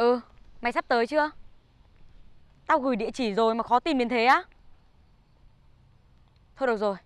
Ừ, mày sắp tới chưa? Tao gửi địa chỉ rồi mà khó tìm đến thế á? Thôi được rồi,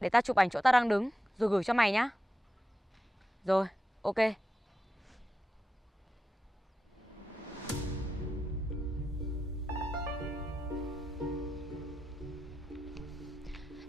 để tao chụp ảnh chỗ tao đang đứng rồi gửi cho mày nhá. Rồi, ok.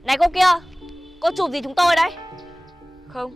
Này cô kia Cô chụp gì chúng tôi đấy Không,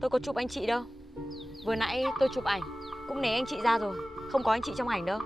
tôi có chụp anh chị đâu. Vừa nãy tôi chụp ảnh, cũng nể anh chị ra rồi. Không có anh chị trong ảnh đâu.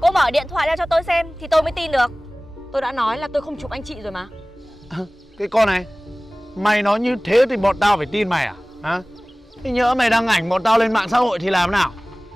Cô mở điện thoại ra cho tôi xem Thì tôi mới tin được Tôi đã nói là tôi không chụp anh chị rồi mà. Cái con này Mày nói như thế thì bọn tao phải tin mày à Hả Thế nhỡ mày đăng ảnh bọn tao lên mạng xã hội thì làm nào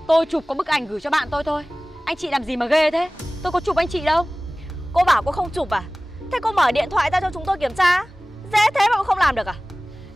Tôi chụp có bức ảnh gửi cho bạn tôi thôi. Anh chị làm gì mà ghê thế? Tôi có chụp anh chị đâu. Cô bảo cô không chụp à Thế cô mở điện thoại ra cho chúng tôi kiểm tra Dễ thế mà cô không làm được à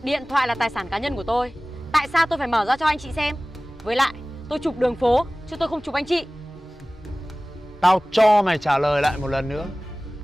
Điện thoại là tài sản cá nhân của tôi. Tại sao tôi phải mở ra cho anh chị xem? Với lại, tôi chụp đường phố chứ tôi không chụp anh chị. Tao cho mày trả lời lại một lần nữa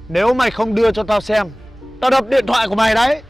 Nếu mày không đưa cho tao xem Tao đập điện thoại của mày đấy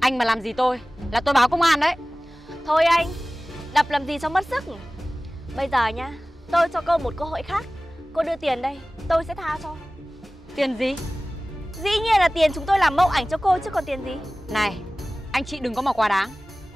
Anh mà làm gì tôi là tôi báo công an đấy. Thôi anh Đập làm gì cho mất sức Bây giờ nhá Tôi cho cô một cơ hội khác Cô đưa tiền đây Tôi sẽ tha cho Tiền gì? Dĩ nhiên là tiền chúng tôi làm mẫu ảnh cho cô chứ còn tiền gì Này, anh chị đừng có mà quá đáng.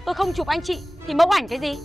Tôi không chụp anh chị thì mẫu ảnh cái gì?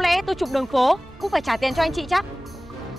Không lẽ tôi chụp đường phố cũng phải trả tiền cho anh chị chắc?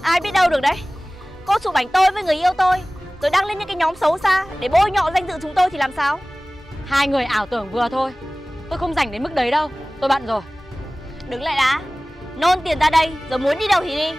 Ai biết đâu được đấy Cô chụp ảnh tôi với người yêu tôi Rồi đăng lên những cái nhóm xấu xa Để bôi nhọ danh dự chúng tôi thì làm sao Hai người ảo tưởng vừa thôi. Tôi không dành đến mức đấy đâu. Tôi bận rồi. Đứng lại đã Nôn tiền ra đây Rồi muốn đi đâu thì đi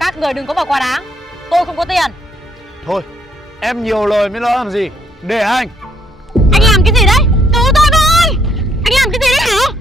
Các người đừng có mà quá đáng. Tôi không có tiền. Thôi Em nhiều lời mới nói làm gì Để anh Anh làm cái gì đấy? Cứu tôi với! Anh làm cái gì đấy hả?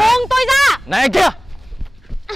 Buông tôi ra! Này anh kia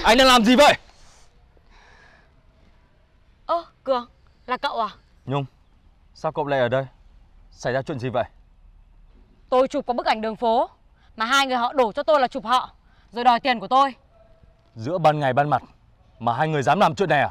Anh đang làm gì vậy? Ơ, Cường, là cậu à? Nhung Sao cậu lại ở đây? Xảy ra chuyện gì vậy? Tôi chụp có bức ảnh đường phố Mà hai người họ đổ cho tôi là chụp họ Rồi đòi tiền của tôi. Giữa ban ngày ban mặt Mà hai người dám làm chuyện này à?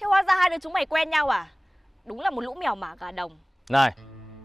Thế hóa ra hai đứa chúng mày quen nhau à? Đúng là một lũ mèo mả gà đồng. Này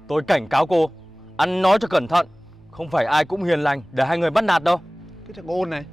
Tôi cảnh cáo cô Ăn nói cho cẩn thận Không phải ai cũng hiền lành Để hai người bắt nạt đâu. Cái thằng ôn này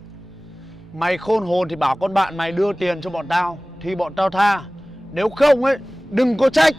Mày khôn hồn thì bảo con bạn mày đưa tiền cho bọn tao Thì bọn tao tha. Nếu không ấy Đừng có trách.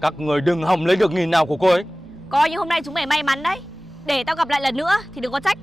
Các người đừng hòng lấy được nghìn nào của cô ấy. Coi như hôm nay chúng mày may mắn đấy. Để tao gặp lại lần nữa thì đừng có trách.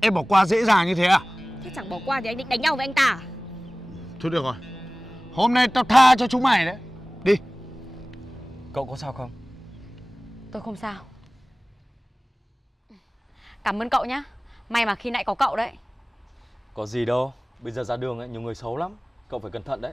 Em bỏ qua dễ dàng như thế à? Thế chẳng bỏ qua thì anh định đánh nhau với anh ta à? Thôi được rồi. Hôm nay tao tha cho chúng mày đấy. Đi. Cậu có sao không? Tôi không sao. Cảm ơn cậu nhá. May mà khi nãy có cậu đấy Có gì đâu. Bây giờ ra đường ấy nhiều người xấu lắm. Cậu phải cẩn thận đấy.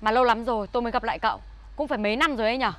Mà lâu lắm rồi tôi mới gặp lại cậu. Cũng phải mấy năm rồi ấy nhở?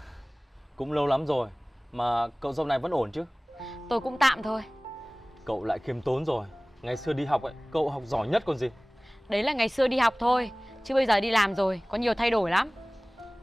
Cũng lâu lắm rồi Mà cậu dạo này vẫn ổn chứ? Tôi cũng tạm thôi. Cậu lại khiêm tốn rồi. Ngày xưa đi học ấy Cậu học giỏi nhất còn gì? Đấy là ngày xưa đi học thôi Chứ bây giờ đi làm rồi Có nhiều thay đổi lắm.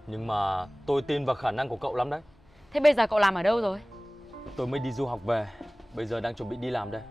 Nhưng mà tôi tin vào khả năng của cậu lắm đấy. Thế bây giờ cậu làm ở đâu rồi? Tôi mới đi du học về Bây giờ đang chuẩn bị đi làm đây.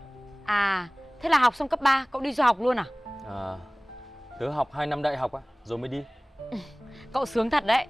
À Thế là học xong cấp 3 Cậu đi du học luôn à? À Tớ học 2 năm đại học á Rồi mới đi. Cậu sướng thật đấy.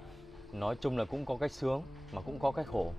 Nói chung là cũng có cách sướng Mà cũng có cách khổ.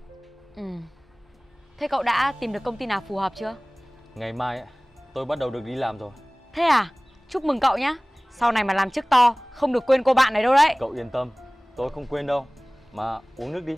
Ừ. Thế cậu đã tìm được công ty nào phù hợp chưa? Ngày mai tôi bắt đầu được đi làm rồi. Thế à? Chúc mừng cậu nhá. Sau này mà làm chức to Không được quên cô bạn này đâu đấy. Cậu yên tâm Tôi không quên đâu. Mà uống nước đi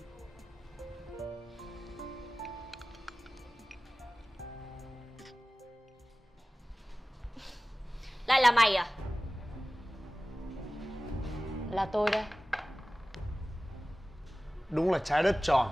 mày à? Là tôi đây. Đúng là trái đất tròn.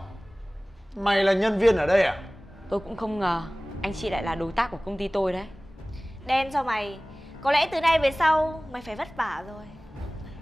Mày là nhân viên ở đây à? Tôi cũng không ngờ Anh chị lại là đối tác của công ty tôi đấy. Đen cho mày. Có lẽ từ nay về sau Mày phải vất vả rồi.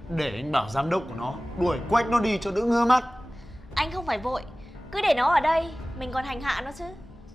Để anh bảo giám đốc của nó Đuổi quách nó đi cho đỡ ngơ mắt. Anh không phải vội. Cứ để nó ở đây Mình còn hành hạ nó chứ.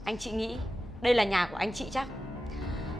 Anh chị nghĩ Đây là nhà của anh chị chắc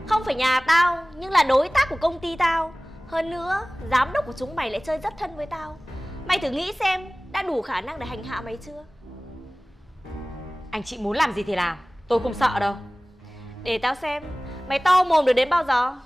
Không phải nhà tao Nhưng là đối tác của công ty tao. Hơn nữa Giám đốc của chúng mày lại chơi rất thân với tao. Mày thử nghĩ xem Đã đủ khả năng để hành hạ mày chưa? Anh chị muốn làm gì thì làm Tôi không sợ đâu. Để tao xem Mày to mồm được đến bao giờ?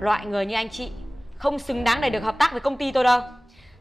Loại người như anh chị Không xứng đáng để được hợp tác với công ty tôi đâu.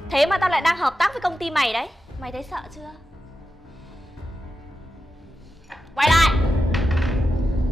Thế mà tao lại đang hợp tác với công ty mày đấy. Mày thấy sợ chưa? Quay lại.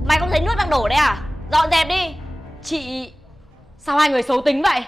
Mày không thấy nước đang đổ đấy à Dọn dẹp đi. Chị Sao hai người xấu tính vậy?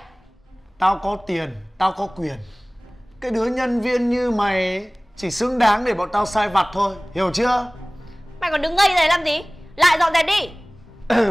Tao có tiền, tao có quyền. Cái đứa nhân viên như mày Chỉ xứng đáng để bọn tao sai vặt thôi Hiểu chưa? Mày còn đứng ngây này làm gì? Lại dọn dẹp đi.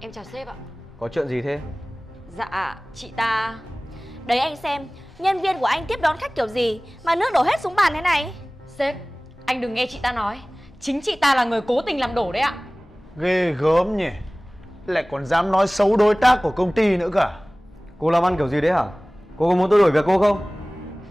Em chào sếp ạ. Có chuyện gì thế? Dạ chị ta. Đấy anh xem Nhân viên của anh tiếp đón khách kiểu gì Mà nước đổ hết xuống bàn thế này? Sếp Anh đừng nghe chị ta nói. Chính chị ta là người cố tình làm đổ đấy ạ Ghê gớm nhỉ? Lại còn dám nói xấu đối tác của công ty nữa cả. Cô làm ăn kiểu gì đấy hả? Cô có muốn tôi đổi việc cô không?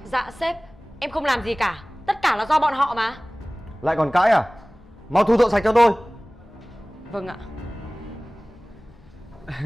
Dạ sếp. Em không làm gì cả. Tất cả là do bọn họ mà. Lại còn cãi à? Mau thu dọn sạch cho tôi. Vâng ạ.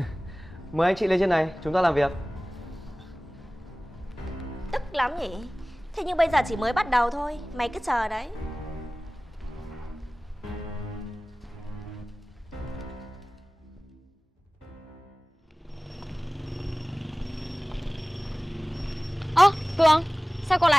Mời anh chị lên trên này, chúng ta làm việc. Tức lắm nhỉ? Thế nhưng bây giờ chỉ mới bắt đầu thôi. Mày cứ chờ đấy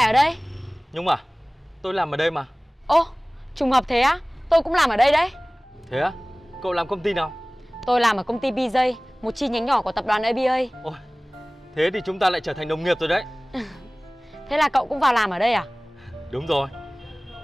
Ở đây? Nhung à Tôi làm ở đây mà. Ô trùng hợp thế á Tôi cũng làm ở đây đấy. Thế á? Cậu làm công ty nào? Tôi làm ở công ty BJ Một chi nhánh nhỏ của tập đoàn ABA Ôi Thế thì chúng ta lại trở thành đồng nghiệp rồi đấy. Thế là cậu cũng vào làm ở đây à? Đúng rồi.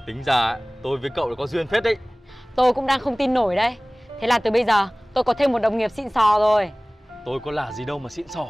Tính ra tôi với cậu là có duyên phết đấy. Tôi cũng đang không tin nổi đây Thế là từ bây giờ tôi có thêm một đồng nghiệp xịn sò rồi. Tôi có là gì đâu mà xịn sò.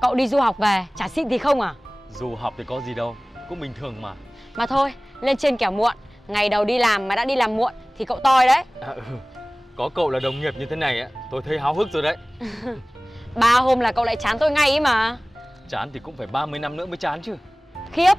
Cậu đi du học về chả xịn thì không à? Dù học thì có gì đâu Cũng bình thường mà. Mà thôi lên trên kẻo muộn. Ngày đầu đi làm mà đã đi làm muộn Thì cậu toi đấy. À, ừ. Có cậu là đồng nghiệp như thế này á Tôi thấy háo hức rồi đấy. Ba hôm là cậu lại chán tôi ngay ấy mà. Chán thì cũng phải 30 năm nữa mới chán chứ. Khiếp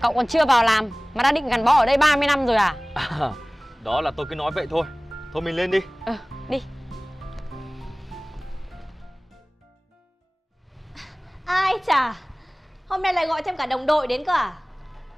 Cậu còn chưa vào làm Mà đã định gắn bó ở đây 30 năm rồi à? À, Đó là tôi cứ nói vậy thôi. Thôi mình lên đi. Ừ đi. Ai chả Hôm nay lại gọi thêm cả đồng đội đến cơ à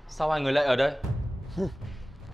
Sao hai người lại ở đây?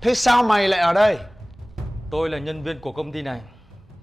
Thế sao mày lại ở đây? Tôi là nhân viên của công ty này.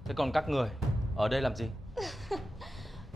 Thế còn các người Ở đây làm gì?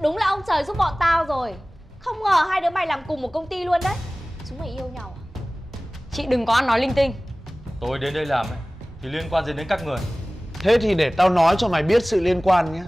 Đúng là ông trời giúp bọn tao rồi. Không ngờ hai đứa mày làm cùng một công ty luôn đấy. Chúng mày yêu nhau à? Chị đừng có ăn nói linh tinh. Tôi đến đây làm ấy Thì liên quan gì đến các người? Thế thì để tao nói cho mày biết sự liên quan nhé.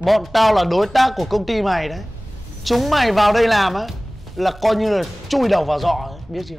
Bọn tao là đối tác của công ty mày đấy. Chúng mày vào đây làm á Là coi như là chui đầu vào giọ ấy, biết chưa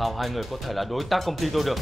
Sao hai người có thể là đối tác công ty tôi được?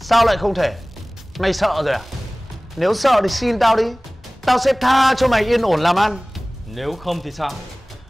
Sao lại không thể? Mày sợ rồi à? Nếu sợ thì xin tao đi. Tao sẽ tha cho mày yên ổn làm ăn. Nếu không thì sao?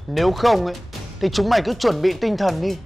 Nếu không ấy Thì chúng mày cứ chuẩn bị tinh thần đi.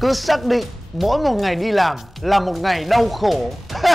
Cứ xác định mỗi một ngày đi làm Là một ngày đau khổ.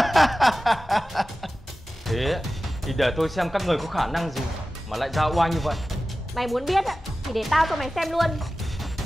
Thế thì để tôi xem các người có khả năng gì Mà lại ra oai như vậy. Mày muốn biết á, thì để tao cho mày xem luôn.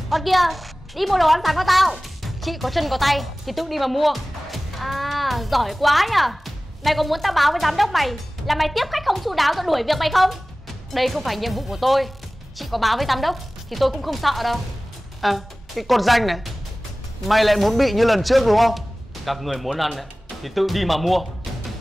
Còn kia Đi mua đồ ăn sáng cho tao Chị có chân có tay Thì tự đi mà mua. À giỏi quá nhở Mày có muốn tao báo với giám đốc mày Là mày tiếp khách không chu đáo rồi đuổi việc mày không? Đây không phải nhiệm vụ của tôi. Chị có báo với giám đốc Thì tôi cũng không sợ đâu. À cái con danh này Mày lại muốn bị như lần trước đúng không? Các người muốn ăn ấy Thì tự đi mà mua.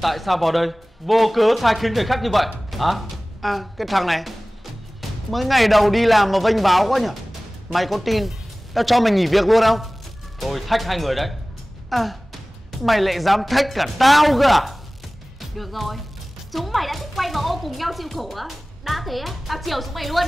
Tại sao vào đây Vô cớ sai khiến người khác như vậy? Hả? À cái thằng này Mới ngày đầu đi làm mà vênh váo quá nhở Mày có tin Tao cho mày nghỉ việc luôn không Tôi thách hai người đấy. À Mày lại dám thách cả tao cơ à? Được rồi. Chúng mày đã thích quay vào ô cùng nhau chịu khổ á. Đã thế á, tao chiều chúng mày luôn.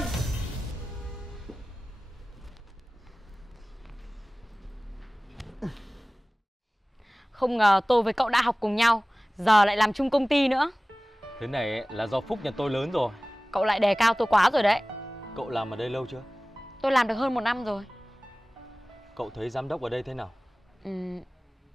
Không ngờ tôi với cậu đã học cùng nhau Giờ lại làm chung công ty nữa. Thế này ấy, là do phúc nhà tôi lớn rồi. Cậu lại đề cao tôi quá rồi đấy. Cậu làm ở đây lâu chưa? Tôi làm được hơn một năm rồi Cậu thấy giám đốc ở đây thế nào? Ừm,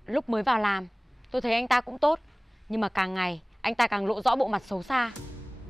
Lúc mới vào làm Tôi thấy anh ta cũng tốt. Nhưng mà càng ngày anh ta càng lộ rõ bộ mặt xấu xa.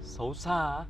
Xấu xa á?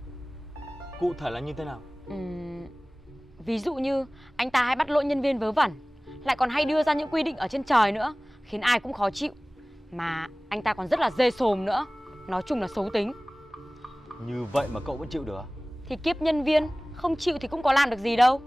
Cụ thể là như thế nào? Ừm, Ví dụ như anh ta hay bắt lỗi nhân viên vớ vẩn Lại còn hay đưa ra những quy định ở trên trời nữa Khiến ai cũng khó chịu. Mà anh ta còn rất là dê sồm nữa Nói chung là xấu tính. Như vậy mà cậu vẫn chịu được? Thì kiếp nhân viên không chịu thì cũng có làm được gì đâu.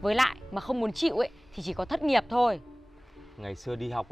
Với lại mà không muốn chịu ấy Thì chỉ có thất nghiệp thôi. Ngày xưa đi học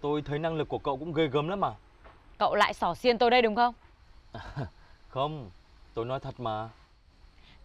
tôi thấy năng lực của cậu cũng ghê gớm lắm mà. Cậu lại xỏ xiên tôi đây đúng không? Không, tôi nói thật mà.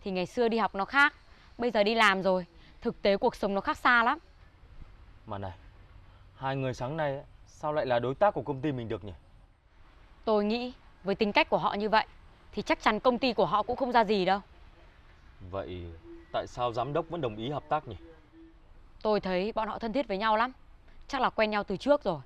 Thì ngày xưa đi học nó khác Bây giờ đi làm rồi Thực tế cuộc sống nó khác xa lắm. Mà này, hai người sáng nay sao lại là đối tác của công ty mình được nhỉ? Tôi nghĩ với tính cách của họ như vậy Thì chắc chắn công ty của họ cũng không ra gì đâu. Vậy Tại sao giám đốc vẫn đồng ý hợp tác nhỉ? Tôi thấy bọn họ thân thiết với nhau lắm Chắc là quen nhau từ trước rồi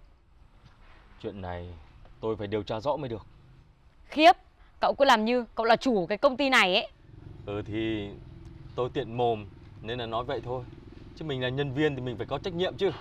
Chuyện này tôi phải điều tra rõ mới được. Khiếp Cậu cứ làm như cậu là chủ cái công ty này ấy Ừ thì tôi tiện mồm nên là nói vậy thôi. Chứ mình là nhân viên thì mình phải có trách nhiệm chứ.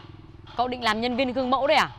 Cậu định làm nhân viên gương mẫu đấy à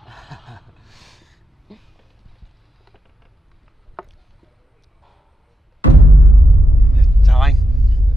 Chào anh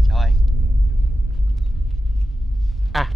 Chào anh. À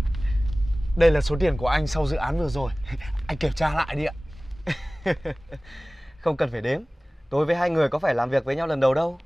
Đây là số tiền của anh sau dự án vừa rồi Anh kiểm tra lại đi ạ Không cần phải đếm. Tôi với hai người có phải làm việc với nhau lần đầu đâu.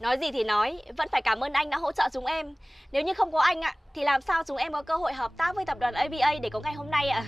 Nói gì thì nói, vẫn phải cảm ơn anh đã hỗ trợ chúng em. Nếu như không có anh ạ, thì làm sao chúng em có cơ hội hợp tác với tập đoàn ABA để có ngày hôm nay ạ?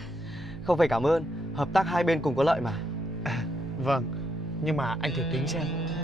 Không phải cảm ơn, hợp tác hai bên cùng có lợi mà. Vâng Nhưng mà anh thử tính xem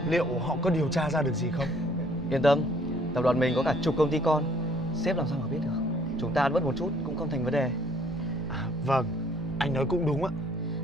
Liệu họ có điều tra ra được gì không Yên tâm, tập đoàn mình có cả chục công ty con. Sếp làm sao mà biết được. Chúng ta bớt một chút cũng không thành vấn đề. à, Vâng Anh nói cũng đúng ạ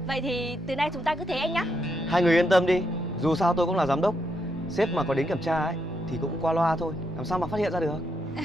Vậy thì từ nay chúng ta cứ thế anh nhá. Hai người yên tâm đi, dù sao tôi cũng là giám đốc. Sếp mà có đến kiểm tra ấy thì cũng qua loa thôi, làm sao mà phát hiện ra được.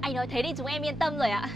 Anh nói thế thì chúng em yên tâm rồi ạ.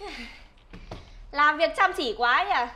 Làm việc chăm chỉ quá nhỉ?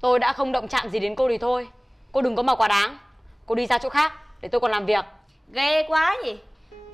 Tôi đã không động chạm gì đến cô thì thôi Cô đừng có mà quá đáng Cô đi ra chỗ khác để tôi còn làm việc Ghê quá nhỉ?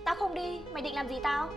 Tao không đi, mày định làm gì tao?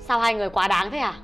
Sao hai người quá đáng thế à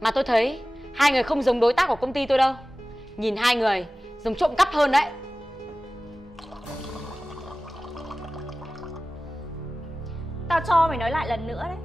Mà tôi thấy hai người không giống đối tác của công ty tôi đâu Nhìn hai người giống trộm cắp hơn đấy Tao cho mày nói lại lần nữa đấy.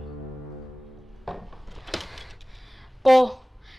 Cô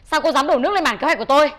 Sao cô dám đổ nước lên bản kế hoạch của tôi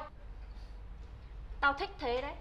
Tao thích thế đấy.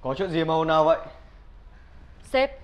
Có chuyện gì mà ồn nào vậy? Sếp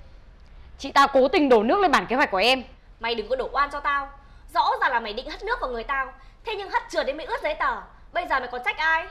Chị ta cố tình đổ nước lên bản kế hoạch của em Mày đừng có đổ oan cho tao. Rõ ràng là mày định hất nước vào người tao. Thế nhưng hất trượt đến mới ướt giấy tờ. Bây giờ mày còn trách ai?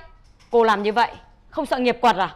Cô làm như vậy Không sợ nghiệp quật à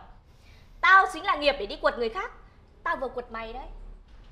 Tao chính là nghiệp để đi quật người khác. Tao vừa quật mày đấy.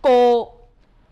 Cô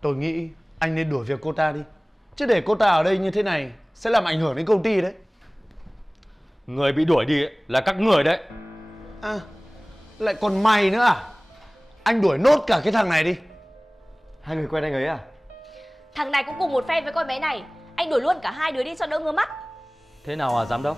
Tôi nghĩ anh nên đuổi việc cô ta đi Chứ để cô ta ở đây như thế này Sẽ làm ảnh hưởng đến công ty đấy Người bị đuổi đi ấy, là các người đấy. À Lại còn mày nữa à Anh đuổi nốt cả cái thằng này đi Hai người quen anh ấy à? Thằng này cũng cùng một phe với con bé này. Anh đuổi luôn cả hai đứa đi cho đỡ ngứa mắt. Thế nào à giám đốc?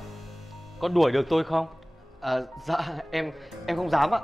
Có đuổi được tôi không? À, dạ em em không dám ạ.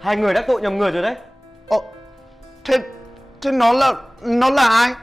Hai người đã tội nhầm người rồi đấy. Ồ Thế Thế nó là Nó là ai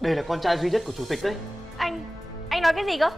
Đây là con trai duy nhất của chủ tịch đấy. Anh, anh nói cái gì cơ?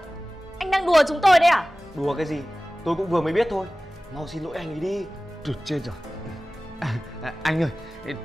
Anh đang đùa chúng tôi đấy à? Đùa cái gì? Tôi cũng vừa mới biết thôi. Mau xin lỗi anh ấy đi. Tuyệt chết rồi à, à, Anh ơi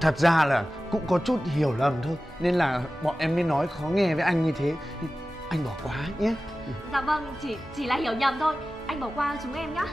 Thật ra là cũng có chút hiểu lầm thôi Nên là bọn em mới nói khó nghe với anh như thế Anh bỏ quá nhé Dạ vâng, chỉ chỉ là hiểu nhầm thôi. Anh bỏ qua chúng em nhá.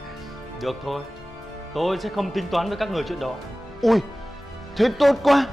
Được thôi. Tôi sẽ không tính toán với các người chuyện đó. Ui Thế tốt quá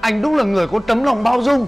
Anh đúng là người có tấm lòng bao dung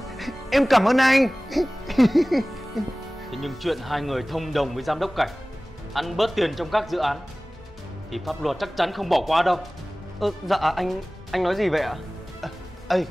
Em cảm ơn anh Thế nhưng chuyện hai người thông đồng với giám đốc cảnh ăn bớt tiền trong các dự án thì pháp luật chắc chắn không bỏ qua đâu. Ơ dạ anh anh nói gì vậy ạ? Ây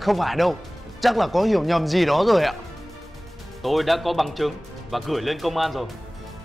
Không phải đâu Chắc là có hiểu nhầm gì đó rồi ạ Tôi đã có bằng chứng và gửi lên công an rồi.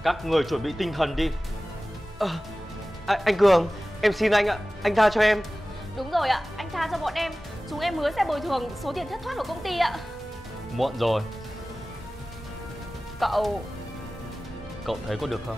Các người chuẩn bị tinh thần đi. À, anh Cường, em xin anh ạ, anh tha cho em. Đúng rồi ạ, anh tha cho bọn em. Chúng em hứa sẽ bồi thường số tiền thất thoát của công ty ạ. Muộn rồi, Cậu cậu thấy có được không?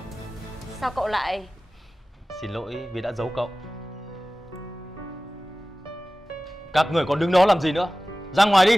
Sao cậu lại Xin lỗi vì đã giấu cậu. Các người còn đứng đó làm gì nữa? Ra ngoài đi.